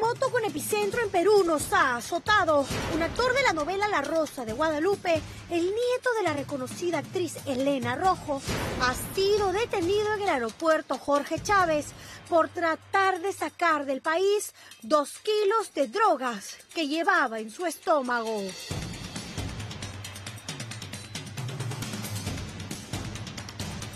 terremoto con epicentro en Perú nos ha azotado. Un actor de la novela La Rosa de Guadalupe, el nieto de la reconocida actriz Elena Rojo, ha sido detenido en el aeropuerto Jorge Chávez por tratar de sacar del país dos kilos de drogas que llevaba en su estómago.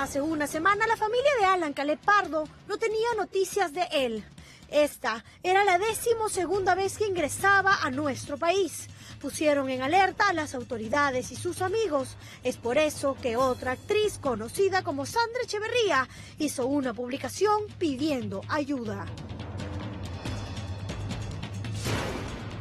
Hace una semana la familia de Alan Calepardo no tenía noticias de él. Esta era la decimosegunda vez que ingresaba a nuestro país. Pusieron en alerta a las autoridades y sus amigos. Es por eso que otra actriz conocida como Sandra Echeverría hizo una publicación pidiendo ayuda.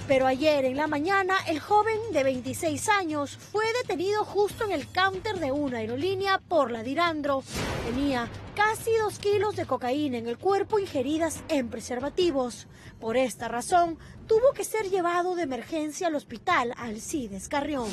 Pero ayer en la mañana el joven de 26 años fue detenido justo en el counter de una aerolínea por la Dirandro. Tenía casi dos kilos de cocaína en el cuerpo ingeridas en preservativos. Por esta razón, tuvo que ser llevado de emergencia al hospital Alcides Carrión.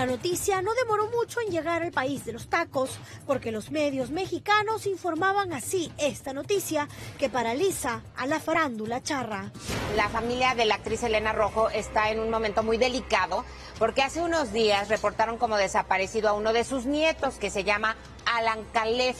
La noticia no demoró mucho en llegar al país de los tacos, porque los medios mexicanos informaban así esta noticia que paraliza a la farándula charra. La familia de la actriz Elena Rojo está en un momento muy delicado porque hace unos días reportaron como desaparecido a uno de sus nietos que se llama Alan Calef.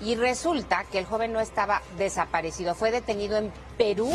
Y resulta que el joven no estaba desaparecido, fue detenido en Perú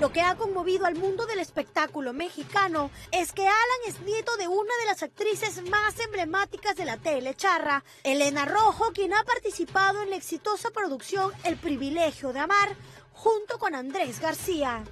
lo que ha conmovido al mundo del espectáculo mexicano es que Alan es nieto de una de las actrices más emblemáticas de la tele charra, Elena Rojo, quien ha participado en la exitosa producción El privilegio de amar, junto con Andrés García.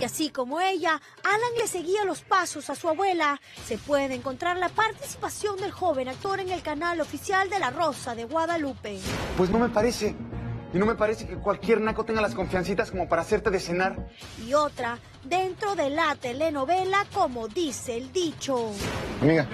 Y así como ella, Alan le seguía los pasos a su abuela. Se puede encontrar la participación del joven actor en el canal oficial de La Rosa de Guadalupe. Pues no me parece. Y no me parece que cualquier naco tenga las confiancitas como para hacerte de cenar. Y otra, dentro de la telenovela, como dice el dicho. Amiga.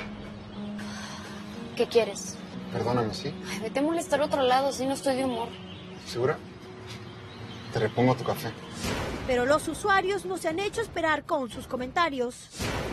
¿Qué quieres? Perdóname, ¿sí? Ay, vete a molestar a otro lado, si no estoy de humor. ¿Segura? Te repongo tu café. Pero los usuarios no se han hecho esperar con sus comentarios.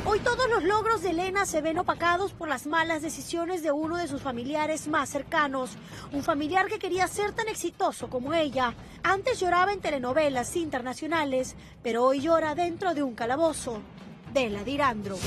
Hoy todos los logros de Elena se ven opacados por las malas decisiones de uno de sus familiares más cercanos. Un familiar que quería ser tan exitoso como ella. Antes lloraba en telenovelas internacionales, pero hoy llora dentro de un calabozo. De la Dirandro.